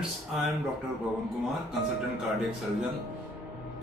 friends, I am Dr. Pavan Kumar, consultant cardiac surgeon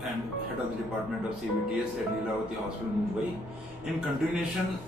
and head of the department of CVTS at Lilavati Hospital, Mumbai. In continuation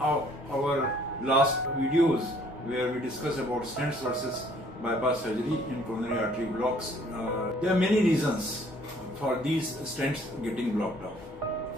of our last videos where we discussed about stents versus bypass surgery in coronary artery blocks, uh, there are many reasons for these stents getting blocked off.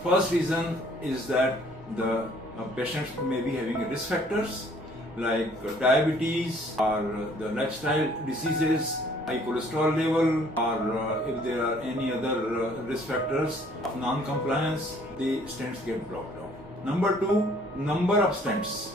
First reason is that the uh, patients may be having risk factors like diabetes or the lifestyle diseases, high cholesterol level, or uh, if there are any other uh, risk factors of non-compliance, the stents get blocked off. Number two, number of stents.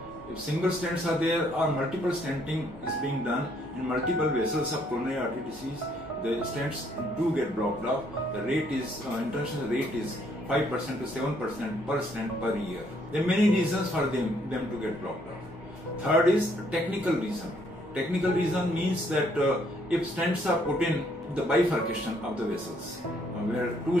If single stents are there or multiple stenting is being done in multiple vessels of coronary artery disease, the stents do get blocked off. The rate is, uh, international rate is 5% to 7% per stent per year. There are many reasons for them, them to get blocked off. Third is technical reason. Technical reason means that uh, if stents are put in the bifurcation of the vessels, uh, where two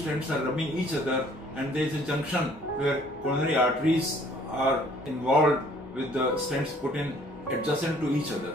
stents are rubbing each other and there is a junction where coronary arteries are involved with the stents put in adjacent to each other.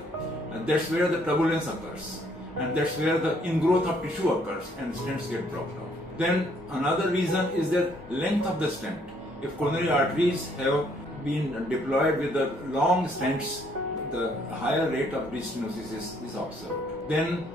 And that's where the turbulence occurs. And that's where the ingrowth of tissue occurs and stents get blocked off. Then another reason is the length of the stent. If coronary arteries have been deployed with the long stents, the higher rate of restenosis is, is observed. Then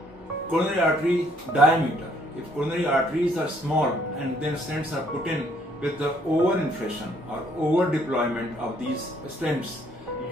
coronary artery diameter. If coronary arteries are small and then stents are put in with the overinflation or over deployment of these stents,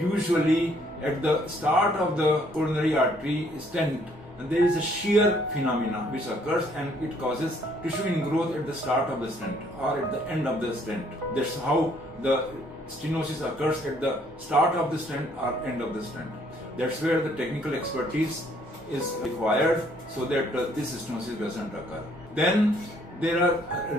usually at the start of the coronary artery stent, there is a shear phenomena which occurs and it causes tissue ingrowth at the start of the stent or at the end of the stent. That's how the stenosis occurs at the start of the stent or end of the stent. That's where the technical expertise is required so that uh, this stenosis doesn't occur. Then there are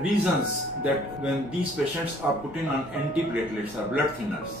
reasons that when these patients are put in on antiplatelets or blood thinners,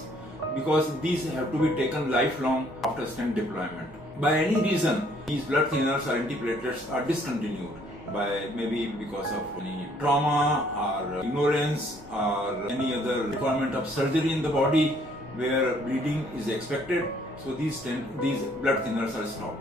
because these have to be taken lifelong after stent deployment. By any reason, these blood thinners or antiplatelets are discontinued by maybe because of any trauma or ignorance or any other requirement of surgery in the body where bleeding is expected. So these stent, these blood thinners are stopped.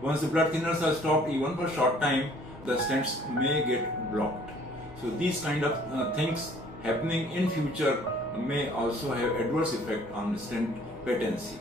Once the blood thinners are stopped, even for a short time, the stents may get blocked. So these kind of uh, things happening in future may also have adverse effect on stent patency.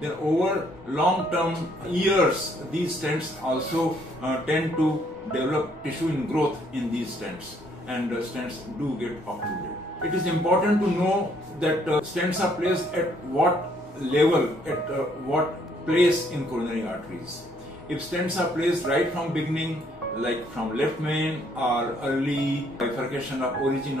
Then over long term years, these stents also uh, tend to develop tissue ingrowth in these stents and uh, stents do get occluded. It is important to know that uh, stents are placed at what level, at uh, what place in coronary arteries. If stents are placed right from beginning, like from left main or early bifurcation of origin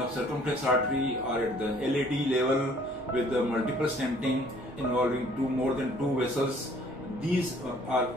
of circumflex artery or at the LAD level with the multiple stenting involving two more than two vessels, these are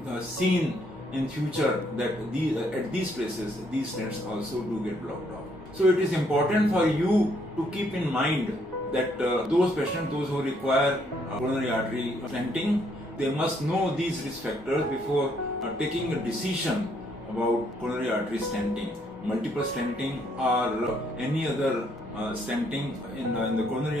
uh, seen in future that these, uh, at these places these stents also do get blocked off. So it is important for you to keep in mind that uh, those patients, those who require uh, coronary artery stenting, they must know these risk factors before uh, taking a decision about coronary artery stenting. Multiple stenting or uh, any other uh, stenting in, in, the coronary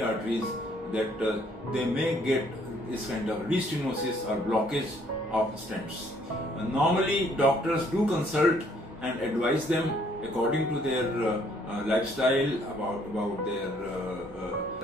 arteries that they may get this kind of restenosis or blockage of stents. Uh, normally, doctors do consult and advise them according to their uh, uh, lifestyle about about their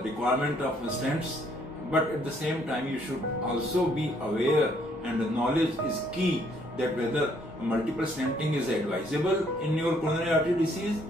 requirement of stents. But at the same time, you should also be aware, and the knowledge is key that whether multiple stenting is advisable in your coronary artery disease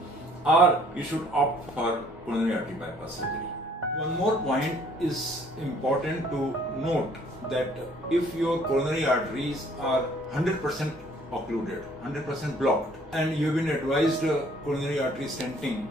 or you should opt for coronary artery bypass surgery. One more point is important to note that if your coronary arteries are 100% occluded, 100% blocked, and you've been advised uh, coronary artery stenting,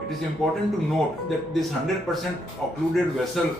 it is important to note that this 100% occluded vessel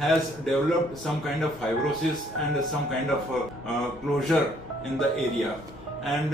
has developed some kind of fibrosis and some kind of uh, uh, closure in the area. And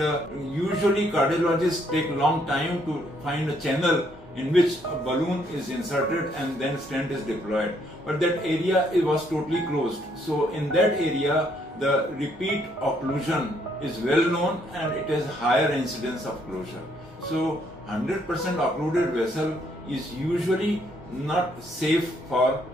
usually cardiologists take long time to find a channel in which a balloon is inserted and then stent is deployed. But that area was totally closed. So in that area, the repeat occlusion is well known and it has higher incidence of closure. So 100% occluded vessel is usually not safe for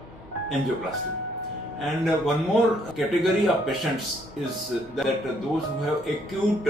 angioplasty. And uh, one more category of patients is that those who have acute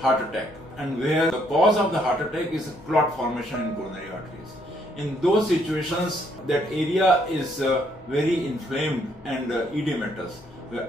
heart attack and where the cause of the heart attack is clot formation in coronary arteries. In those situations, that area is uh, very inflamed and uh, edematous.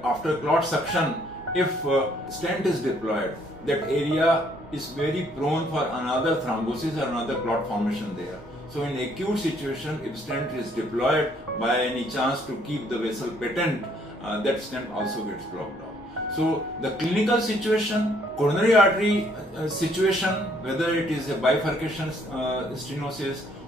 After clot suction, if uh, stent is deployed, that area is very prone for another thrombosis or another clot formation there. So in acute situation, if stent is deployed by any chance to keep the vessel patent, uh, that stent also gets blocked off. So the clinical situation, coronary artery uh, situation, whether it is a bifurcation uh, stenosis,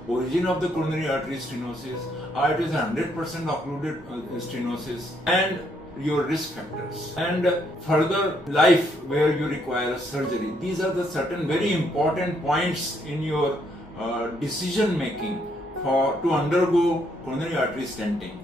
origin of the coronary artery stenosis, or it is 100% occluded uh, stenosis, and your risk factors. And further life where you require surgery. These are the certain very important points in your uh, decision making for to undergo coronary artery stenting.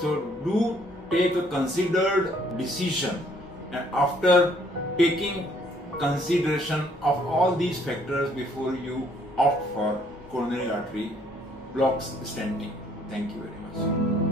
So do take a considered decision after taking consideration of all these factors before you opt for coronary artery blocks stenting thank you very much